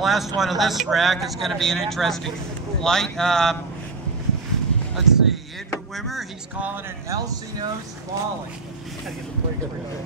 last one of this rack is going to be an interesting flight. Um, let's see, Andrew Wimmer, he's calling it Elsinores Folly.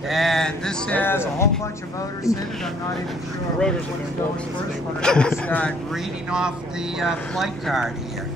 And this has a whole bunch of motors in it. I'm not even sure which one's going first, but I'm start reading off the uh, flight card here.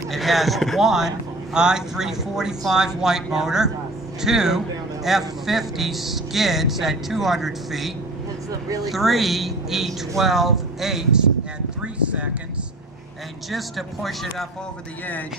It has one I-345 white motor, two F-50 skids at 200 feet, three E12 eights at three seconds, and just to push it up over the edge,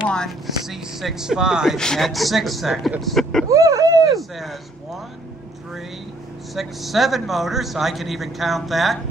one C65 at six seconds. This has one, three, six, seven motors. I can even count that.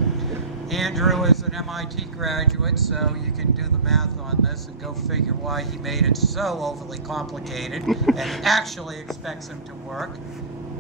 Andrew is an MIT graduate, so you can do the math on this and go figure why he made it so overly complicated and actually expects him to work.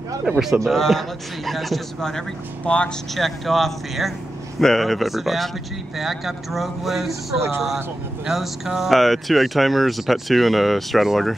I never said that. Uh, let's see, he has just about every box checked off here. no, I have Roadless every box. apogee, backup drogeless, uh, nose cone. Uh, two egg timers, a pet two, and a stratologger.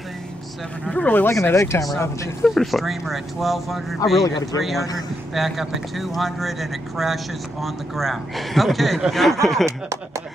You've been really liking that egg timer, haven't you? Pretty fun. Streamer at 1200, I really gotta at one. 300, back up at 200, and it crashes on the ground. Okay, we got it all.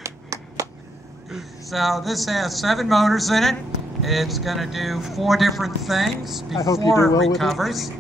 So this has seven motors in it. It's going to do four different things I hope you before do well it with it. recovers.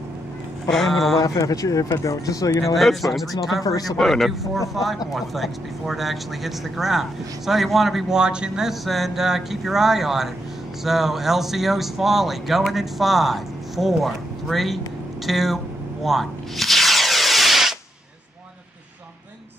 But I am Um, going to laugh if, it, if I don't, just so you know. That's fine. it's nothing personal. do four or five more things before it actually hits the ground. So you want to be watching this and uh, keep your eye on it. So LCO's Folly going in five, four, three, two, one. Here's one of the somethings.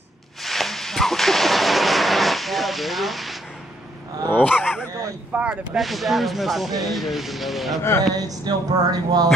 Oh. Uh, We're okay. going far to fetch Cruise that. missile. Okay, it's still burning while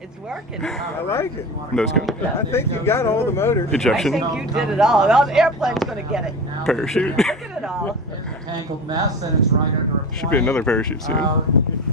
it's working. I like it. Nose cone. I think you got all the motors. Ejection. I think you did it all. Well, the airplane's going to get it. Parachute. Look at it all. Tangled mess and it's right under a Should be another parachute soon. Uh,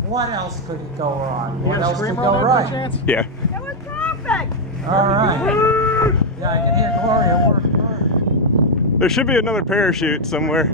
what else could it go wrong? What else could go on there by right? Yeah. That was perfect. All right. Yeah, I can hear Gloria work. work. There should be another parachute somewhere.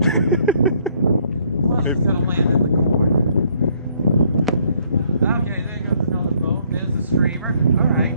Plus, it's gonna land in the corner. Okay, there goes another boat. There's the streamer. All right.